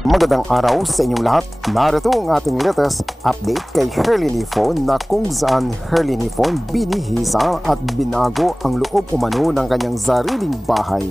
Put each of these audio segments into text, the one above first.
Magandang araw sa inyong lahat. Narito ang ating latest update kay Herlini Phone na kung saan Herlini Phone binihisa at binago ang loob umano ng kanyang sariling bahay.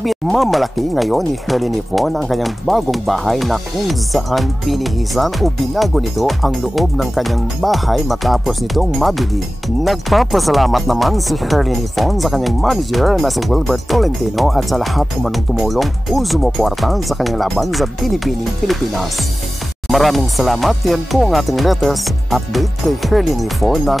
Mamalaki ngayon ni Herlini Phone ang kanyang bagong bahay na kung saan binihisan o binago nito ang loob ng kanyang bahay matapos nitong mabili. Nagpapasalamat naman si Herlini Phone sa kanyang manager na si Wilbert Tolentino at sa lahat umanong tumulong o sumuporta sa kanyang laban sa Binibining Pilipinas. Maraming salamat. Yan po ang ating latest update kay Herlin Ifo na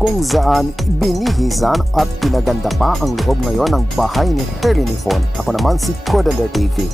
kung saan binihisan at pinaganda pa ang loob ngayon ng bahay ni Herlin Ifo. Ako naman si Codander TV.